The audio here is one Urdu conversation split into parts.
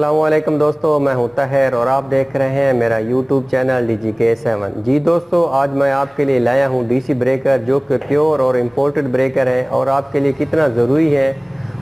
السلام علیکم دوستو، میں ہوں طاہر اور آپ دیکھ رہے ہیں میرا یوٹیوب چینل ڈی جی کے سیون۔ جی دوستو، آج میں آپ کے لیے لایا ہوں ڈی سی بریکر جو کہ پیور اور امپورٹڈ بریکر ہے اور آپ کے لیے کتنا ضروری ہے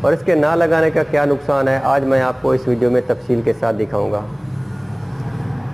اور اس کے نہ لگانے کا کیا نقصان ہے، آج میں آپ کو اس ویڈیو میں تفصیل کے ساتھ دکھاؤں گا۔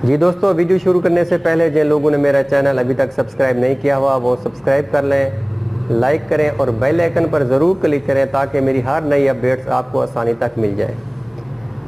جی دوستو، ویڈیو شروع کرنے سے پہلے جن لوگوں نے میرا چینل ابھی تک سبسکرائب نہیں کیا ہوا، وہ سبسکرائب کر لیں، لائک کریں اور بیل آئکن پر ضرور کلک کریں تاکہ میری ہر نئی اپڈیٹس آپ کو آسانی تک مل جائے۔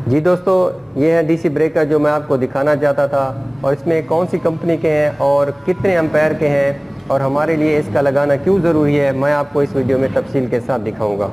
جی دوستو، یہ ہے ڈی سی بریکر جو میں آپ کو دکھانا چاہتا تھا اور اس میں کون سی کمپنی کے ہیں اور کتنے امپیر کے ہیں اور ہمارے لیے اس کا لگانا کیوں ضروری ہے، میں آپ کو اس ویڈیو میں تفصیل کے ساتھ دکھاؤں گا۔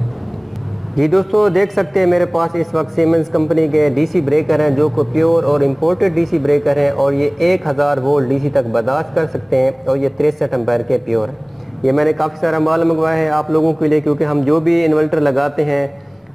جی دوستو، دیکھ سکتے ہیں میرے پاس اس وقت سیمنز کمپنی کے ڈی سی بریکر ہیں جو کہ پیور اور امپورٹڈ ڈی سی بریکر ہیں اور یہ ایک ہزار وولٹ ڈی سی تک برداشت کر سکتے ہیں اور یہ تریسٹھ امپیر کے پیور ہیں۔ یہ میں نے کافی سارا مال منگوایا ہے آپ لوگوں کے لیے کیونکہ ہم جو بھی انورٹر لگاتے ہیں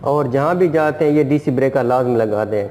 اور جہاں بھی جاتے ہیں یہ ڈی سی بریکر لازم لگا دیں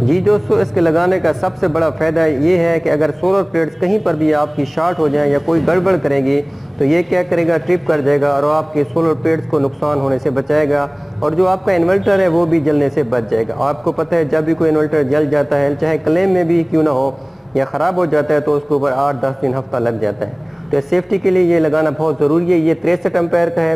جی دوستو، اس کے لگانے کا سب سے بڑا فائدہ یہ ہے کہ اگر سولر پلیٹس کہیں پر بھی آپ کی شارٹ ہو جائیں یا کوئی گڑبڑ کرے گی، تو یہ کیا کرے گا، ٹرپ کر جائے گا اور آپ کے سولر پلیٹس کو نقصان ہونے سے بچائے گا اور جو آپ کا انورٹر ہے وہ بھی جلنے سے بچ جائے گا۔ آپ کو پتہ ہے، جب بھی کوئی انورٹر جل جاتا ہے، چاہے کلیم میں بھی کیوں نہ ہو یا خراب ہو جاتا ہے، تو اس کے اوپر آٹھ دس دن ہفتہ لگ جاتا ہے۔ تو سیفٹی کے لیے یہ لگانا بہت ضروری ہے۔ یہ تریسٹھ امپیر کا ہے۔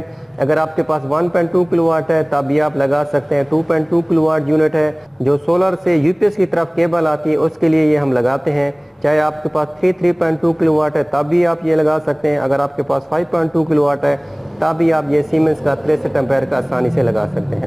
اگر آپ کے پاس 1.2 کلو واٹ ہے، تب بھی آپ لگا سکتے ہیں 2.2 کلو واٹ یونٹ ہے، جو سولر سے یو پی ایس کی طرف کیبل آتی ہے اس کے لیے یہ ہم لگاتے ہیں۔ چاہے آپ کے پاس 3.2 کلو واٹ ہے، تب بھی آپ یہ لگا سکتے ہیں۔ اگر آپ کے پاس 5.2 کلو واٹ ہے، تب بھی آپ یہ سیمنس کا تریسٹھ امپیر کا آسانی سے لگا سکتے ہیں۔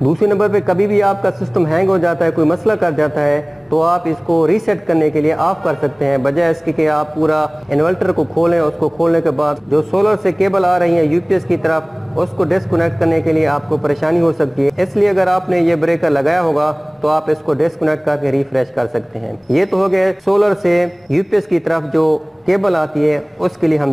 دوسری نمبر پہ کبھی بھی آپ کا سسٹم ہینگ ہو جاتا ہے، کوئی مسئلہ کر جاتا ہے، تو آپ اس کو ریسیٹ کرنے کے لیے آف کر سکتے ہیں۔ بجائے اس کی کہ آپ پورا انورٹر کو کھولیں، اس کو کھولنے کے بعد جو سولر سے کیبل آ رہی ہیں یو پی ایس کی طرف اس کو ڈسکنیکٹ کرنے کے لیے آپ کو پریشانی ہو سکتی ہے۔ اس لیے اگر آپ نے یہ بریکر لگایا ہوگا تو آپ اس کو ڈسکنیکٹ کر کے ریفریش کر سکتے ہیں۔ یہ تو ہو گئے سولر سے یو پی ایس کی طرف جو کیبل آتی ہے، اس کے لیے ہم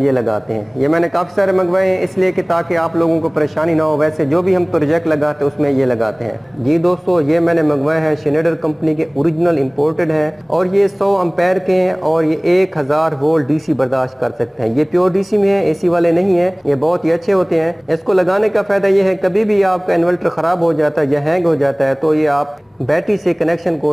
یہ لگاتے ہیں۔ یہ میں نے کافی سارے منگوائے ہیں، اس لیے کہ تاکہ آپ لوگوں کو پریشانی نہ ہو۔ ویسے جو بھی ہم پروجیکٹ لگاتے ہیں، اس میں یہ لگاتے ہیں۔ جی دوستو، یہ میں نے منگوائے ہیں۔ شنیڈر کمپنی کے اوریجنل امپورٹڈ ہیں اور یہ سو امپیر کے ہیں اور یہ ایک ہزار وولٹ ڈی سی برداشت کر سکتے ہیں۔ یہ پیور ڈی سی میں ہے اے سی والے نہیں ہیں۔ یہ بہت ہی اچھے ہوتے ہیں۔ اس کو لگانے کا فائدہ یہ ہے، کبھی بھی آپ کا انورٹر خراب ہو جاتا ہے یا ہینگ ہو جاتا ہے، تو یہ آپ بیٹری سے کنیکشن کو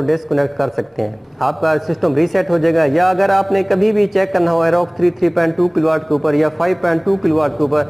ڈسکنیکٹ کر سکتے ہیں۔ آپ کا سسٹم ریسیٹ ہو جائے گا یا اگر آپ نے کبھی بھی چیک کرنا ہو ایروک 3 3.2 کلو واٹ کے اوپر یا 5.2 کلو واٹ کے اوپر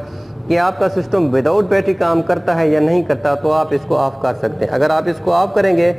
کہ آپ کا سسٹم وداؤٹ بیٹری کام کرتا ہے یا نہیں کرتا تو آپ اس کو آف کر سکتے ہیں۔ اگر آپ اس کو آف کریں گے،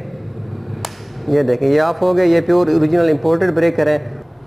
یہ دیکھیں، یہ آف ہو گئے، یہ پیور اوریجنل امپورٹڈ بریکر ہے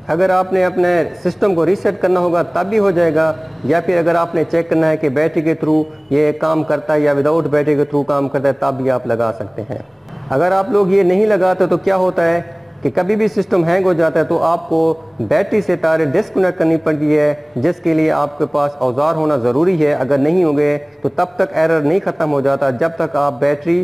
اگر آپ نے اپنے سسٹم کو ریسیٹ کرنا ہوگا تب بھی ہو جائے گا۔ یا پھر اگر آپ نے چیک کرنا ہے کہ بیٹری کے تھرو یہ کام کرتا ہے یا وداؤٹ بیٹری کے تھرو کام کرتا ہے تب بھی آپ لگا سکتے ہیں۔ اگر آپ لوگ یہ نہیں لگاتے تو کیا ہوتا ہے کہ کبھی بھی سسٹم ہینگ ہو جاتا ہے تو آپ کو بیٹری سے تارے ڈسکنیکٹ کرنی پڑتی ہے، جس کے لیے آپ کے پاس اوزار ہونا ضروری ہے۔ اگر نہیں ہوں گے تو تب تک ایرر نہیں ختم ہو جاتا۔ جب تک آپ بیٹری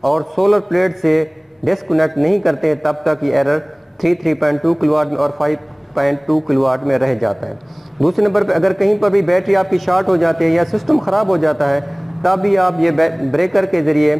اور سولر پلیٹ سے ڈسکنیکٹ نہیں کرتے، تب تک یہ ایرر 3 3.2 کلو میں اور 5.2 کلو میں رہ جاتا ہے۔ دوسرے نمبر پہ، اگر کہیں پر بھی بیٹری آپ کی شارٹ ہو جاتی ہے یا سسٹم خراب ہو جاتا ہے، تب بھی آپ یہ بریکر کے ذریعے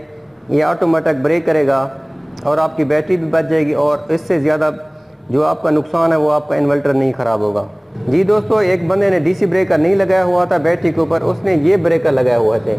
یہ آٹومیٹک بریک کرے گا اور آپ کی بیٹری بھی بچ جائے گی اور اس سے زیادہ جو آپ کا نقصان ہے وہ آپ کا انورٹر نہیں خراب ہوگا۔ جی دوستو، ایک بندے نے ڈی سی بریکر نہیں لگایا ہوا تھا بیٹری کے اوپر، اس نے یہ بریکر لگایا ہوا تھے۔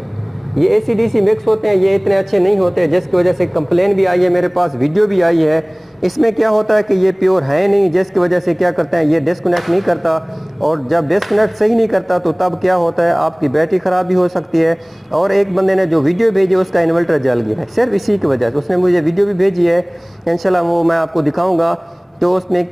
یہ اے سی ڈی سی مکس ہوتے ہیں، یہ اتنے اچھے نہیں ہوتے، جس کی وجہ سے کمپلین بھی آئی ہے، میرے پاس ویڈیو بھی آئی ہے۔ اس میں کیا ہوتا ہے کہ یہ پیور ہے نہیں، جس کی وجہ سے کیا کرتے ہیں یہ ڈسکنیکٹ نہیں کرتا اور جب ڈسکنیکٹ صحیح نہیں کرتا تو تب کیا ہوتا ہے، آپ کی بیٹری خراب بھی ہو سکتی ہے اور ایک بندے نے جو ویڈیو بھیجی اس کا انورٹر جل گیا ہے۔ صرف اسی کی وجہ سے اس نے مجھے ویڈیو بھی بھیجی ہے۔ انشاءاللہ وہ میں آپ کو دکھاؤں گا تو اس میں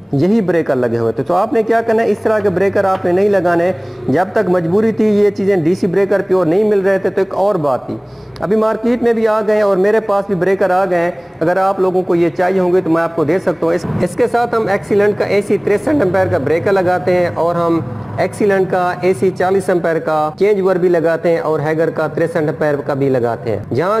یہی بریکر لگے ہوئے تھے۔ تو آپ نے کیا کرنا ہے، اس طرح کے بریکر آپ نے نہیں لگانے۔ جب تک مجبوری تھی، یہ چیزیں ڈی سی بریکر پیور نہیں مل رہے تھے تو ایک اور بات تھی۔ ابھی مارکیٹ میں بھی آ گئے اور میرے پاس بھی بریکر آ گئے ہیں۔ اگر آپ لوگوں کو یہ چاہیے ہوں گے تو میں آپ کو دے سکتا ہوں۔ اس کے ساتھ ہم ایکسیلنٹ کا اے سی تریسٹھ امپیر کا بریکر لگاتے ہیں اور ہم ایکسیلنٹ کا اے سی چالیس امپیر کا چینج ور بھی لگاتے ہیں اور ہیگر کا تریسٹھ امپیر کا بھی لگاتے ہیں۔ جہاں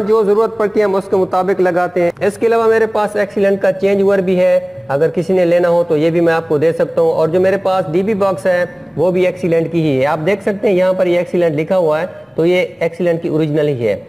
جو ضرورت پڑتی ہے ہم اس کے مطابق لگاتے ہیں۔ اس کے علاوہ میرے پاس ایکسیلنٹ کا چینج ور بھی ہے۔ اگر کسی نے لینا ہو تو یہ بھی میں آپ کو دے سکتا ہوں۔ اور جو میرے پاس ڈی بی باکس ہے، وہ بھی ایکسیلنٹ کی ہی ہے۔ آپ دیکھ سکتے ہیں یہاں پر یہ ایکسیلنٹ لکھا ہوا ہے، تو یہ ایکسیلنٹ کی اوریجنل ہی ہے۔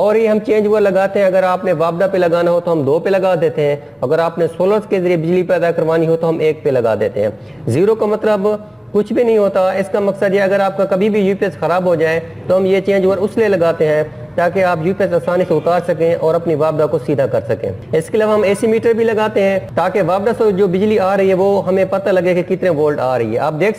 اور یہ ہم چینج وہ لگاتے ہیں، اگر آپ نے وابدہ پہ لگانا ہو تو ہم دو پہ لگا دیتے ہیں، اگر آپ نے سولرز کے ذریعے بجلی پیدا کروانی ہو تو ہم ایک پہ لگا دیتے ہیں۔ زیرو کا مطلب کچھ بھی نہیں ہوتا، اس کا مقصد یہ اگر آپ کا کبھی بھی یو پی ایس خراب ہو جائے تو ہم یہ چینج اوور اس لیے لگاتے ہیں تاکہ آپ یو پی ایس آسانی سے اتار سکیں اور اپنی وابدہ کو سیدھا کر سکیں۔ اس کے علاوہ ہم اے سی میٹر بھی لگاتے ہیں تاکہ وابدہ سے جو بجلی آ رہی ہے وہ ہمیں پتہ لگے کہ کتنے وولٹ آ رہی ہے۔ آپ دیکھ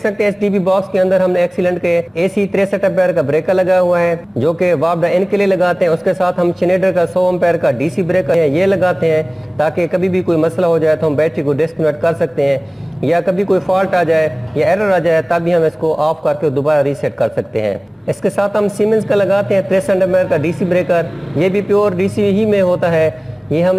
سکتے ہیں اس ٹی وی باکس کے اندر ہم نے ایکسیلنٹ کے اے سی تریسٹھ امپیر کا بریکر لگا ہوا ہے، جو کہ وابدہ ان کے لیے لگاتے ہیں۔ اس کے ساتھ ہم شنیڈر کا سو امپیر کا ڈی سی بریکر ہے یہ لگاتے ہیں تاکہ کبھی بھی کوئی مسئلہ ہو جائے تو ہم بیٹری کو ڈسکنیکٹ کر سکتے ہیں۔ یا کبھی کوئی فالٹ آ جائے یا ایرر آ جائے تب بھی ہم اس کو آف کر کے دوبارہ ریسیٹ کر سکتے ہیں۔ اس کے ساتھ ہم سیمنز کا لگاتے ہیں تریسٹھ امپیر کا ڈی سی بریکر یہ بھی پیور ڈی سی ہی میں ہوتا ہے۔ یہ ہم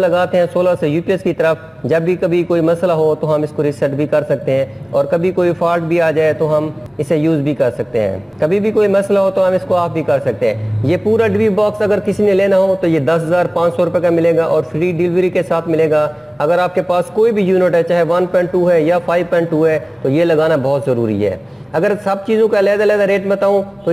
لگاتے ہیں سولہ سے یو پی ایس کی طرف۔ جب بھی کبھی کوئی مسئلہ ہو تو ہم اس کو ریسیٹ بھی کر سکتے ہیں۔ اور کبھی کوئی فالٹ بھی آ جائے تو ہم اسے یوز بھی کر سکتے ہیں۔ کبھی بھی کوئی مسئلہ ہو تو ہم اس کو آف بھی کر سکتے ہیں۔ یہ پورا ڈی باکس اگر کسی نے لینا ہو تو یہ دس ہزار پانچ سو روپے کا ملے گا اور فری ڈیلیوری کے ساتھ ملے گا۔ اگر آپ کے پاس کوئی بھی یونٹ ہے، چاہے ون پوائنٹ ٹو ہے یا فائیو پوائنٹ ٹو ہے، تو یہ لگانا بہت ضروری ہے۔ اگر سب چیزوں کا علیحدہ علیحدہ ریٹ بتاؤں، تو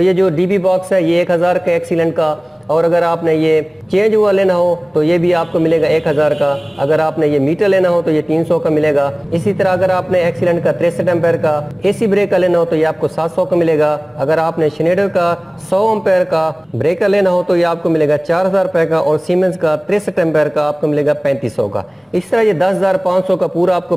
یہ جو ڈی بی باکس ہے، یہ ایک ہزار کا ایکسیلنٹ کا۔ اور اگر آپ نے یہ چینج ہوا لینا ہو تو یہ بھی آپ کو ملے گا ایک ہزار کا۔ اگر آپ نے یہ میٹر لینا ہو تو یہ تین سو کا ملے گا۔ اسی طرح اگر آپ نے ایکسیلنٹ کا تریسٹھ امپیر کا اے سی بریک کا لینا ہو تو یہ آپ کو سات سو کا ملے گا۔ اگر آپ نے شنیڈر کا سو امپیر کا بریکر لینا ہو تو یہ آپ کو ملے گا چار ہزار روپے کا اور سیمنز کا تریسٹھ امپیر کا آپ کو ملے گا پینتیس سو کا۔ اس طرح یہ دس ہزار پانچ سو کا پورا آپ کو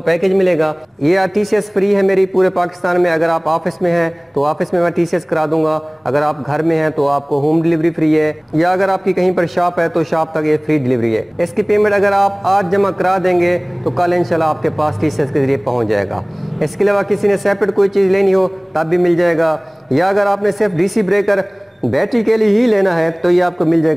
پیکج ملے گا۔ یہ ٹی سی ایس فری ہے میری پورے پاکستان میں۔ اگر آپ آفس میں ہیں تو آفس میں میں ٹی سی ایس کرا دوں گا۔ اگر آپ گھر میں ہیں تو آپ کو ہوم ڈیلیوری فری ہے۔ یا اگر آپ کی کہیں پر شاپ ہے تو شاپ تک یہ فری ڈیلیوری ہے۔ اس کی پیمنٹ اگر آپ آج جمع کرا دیں گے تو کل انشاءاللہ آپ کے پاس ٹی سی ایس کے ذریعے پہنچ جائے گا۔ اس کے علاوہ کسی نے سیپریٹ کوئی چیز لینی ہو تب بھی مل جائے گا۔ یا اگر آپ نے صرف ڈی سی بریکر بیٹری کے لیے ہی لینا ہے تو یہ آپ کو مل جائے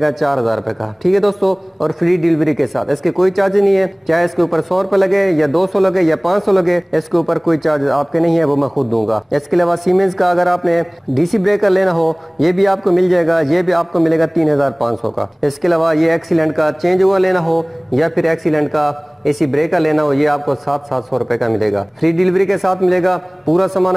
گا چار ہزار روپے کا۔ ٹھیک ہے دوستو، اور فری ڈیلیوری کے ساتھ۔ اس کے کوئی چارج نہیں ہے۔ چاہے اس کے اوپر سو روپے لگے یا دو سو لگے یا پانچ سو لگے، اس کے اوپر کوئی چارج آپ کے نہیں ہے، وہ میں خود دوں گا۔ اس کے علاوہ سیمنز کا اگر آپ نے ڈی سی بریکر لینا ہو، یہ بھی آپ کو مل جائے گا۔ یہ بھی آپ کو ملے گا تین ہزار پانچ سو کا۔ اس کے علاوہ یہ ایکسیلنٹ کا چینج ہوا لینا ہو یا پھر ایکسیلنٹ کا اے سی کا لینا ہو، یہ آپ کو سات سات سو روپے کا ملے گا۔ فری ڈیلیوری کے ساتھ ملے گا۔ پورا سامان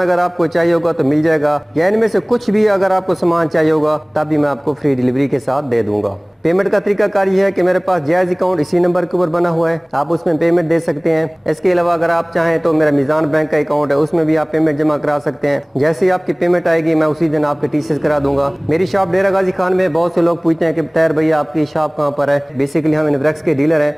اگر آپ کو چاہیے ہوگا تو مل جائے گا۔ یا ان میں سے کچھ بھی اگر آپ کو سامان چاہیے ہوگا، تب بھی میں آپ کو فری ڈیلیوری کے ساتھ دے دوں گا۔ پیمنٹ کا طریقہ کار یہ ہے کہ میرے پاس جائز اکاؤنٹ اسی نمبر کے اوپر بنا ہوا ہے، آپ اس میں پیمنٹ دے سکتے ہیں۔ اس کے علاوہ اگر آپ چاہیں تو میرا میزان بینک کا اکاؤنٹ ہے، اس میں بھی آپ پیمنٹ جمع کرا سکتے ہیں۔ جیسے ہی آپ کی پیمنٹ آئے گی، میں اسی دن آپ کے ٹیسز کرا دوں گا۔ میری شاپ ڈیرا غازی خان میں بہت سے لوگ پوچھتے ہیں کہ تیر بھائی، آپ کی شاپ کہاں پر ہے؟ بیسیکلی ہم انوریکس کے ڈیلر ہیں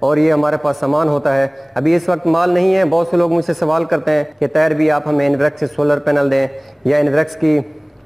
اور یہ ہمارے پاس سامان ہوتا ہے۔ ابھی اس وقت مال نہیں ہے، بہت سے لوگ مجھ سے سوال کرتے ہیں کہ تیر بھی آپ ہمیں انوریکس سے سولر پینل دیں یا انوریکس کی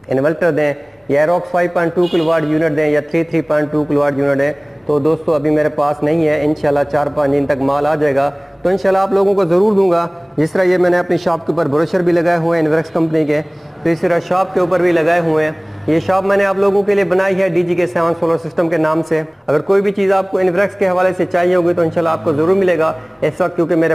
انورٹر دیں۔ یا ایروکس 5.2 کلو واٹ یونٹ دیں یا 3.3.2 کلو واٹ یونٹ دیں، تو دوستو ابھی میرے پاس نہیں ہے، انشاءاللہ چار پانچ دن تک مال آ جائے گا۔ تو انشاءاللہ آپ لوگوں کو ضرور دوں گا۔ جس طرح یہ میں نے اپنی شاپ کے اوپر بروشر بھی لگائے ہوئے ہیں انوریکس کمپنی کے۔ تو اس طرح شاپ کے اوپر بھی لگائے ہوئے ہیں۔ یہ شاپ میں نے آپ لوگوں کے لیے بنائی ہے ڈی جی کے سیون سولر سسٹم کے نام سے۔ اگر کوئی بھی چیز آپ کو انوریکس کے حوالے سے چاہیے ہوگی تو انشاءاللہ آپ کو ضرور ملے گا۔ اس وقت کیونکہ میرے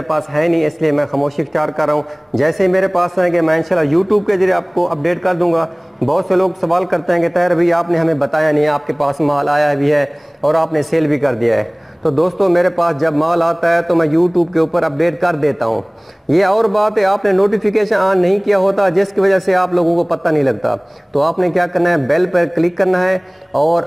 پاس ہے نہیں، اس لیے میں خاموشی اختیار کر رہا ہوں۔ جیسے ہی میرے پاس آئیں گے، میں انشاءاللہ یوٹیوب کے ذریعے آپ کو اپڈیٹ کر دوں گا۔ بہت سے لوگ سوال کرتے ہیں کہ تیر بھائی، آپ نے ہمیں بتایا نہیں آپ کے پاس مال آیا بھی ہے اور آپ نے سیل بھی کر دیا ہے۔ تو دوستو، میرے پاس جب مال آتا ہے تو میں یوٹیوب کے اوپر اپڈیٹ کر دیتا ہوں۔ یہ اور بات ہے، آپ نے نوٹیفیکیشن آن نہیں کیا ہوتا، جس کی وجہ سے آپ لوگوں کو پتہ نہیں لگتا۔ تو آپ نے کیا کرنا ہے؟ بیل پر کلک کرنا ہے اور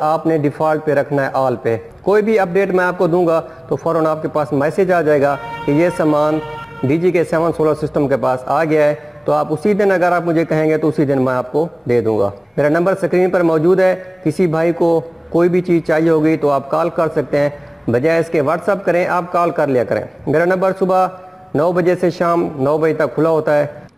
آپ نے ڈیفالٹ پہ رکھنا ہے آل پہ۔ کوئی بھی اپڈیٹ میں آپ کو دوں گا تو فوراً آپ کے پاس میسیج آ جائے گا کہ یہ سامان ڈی جی کے سیون سولر سسٹم کے پاس آ گیا ہے۔ تو آپ اسی دن اگر آپ مجھے کہیں گے تو اسی دن میں آپ کو دے دوں گا۔ میرا نمبر سکرین پر موجود ہے۔ کسی بھائی کو کوئی بھی چیز چاہیے ہوگی تو آپ کال کر سکتے ہیں۔ بجائے اس کے واٹس اپ کریں، آپ کال کر لیا کریں۔ میرا نمبر صبح نو بجے سے شام نو بجے تک کھلا ہوتا ہے۔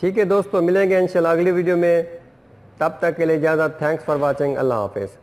ٹھیک ہے دوستو، ملیں گے انشاءاللہ اگلی ویڈیو میں۔ تب تک کے لیے اجازت۔ تھینکس فار واچنگ اللہ حافظ۔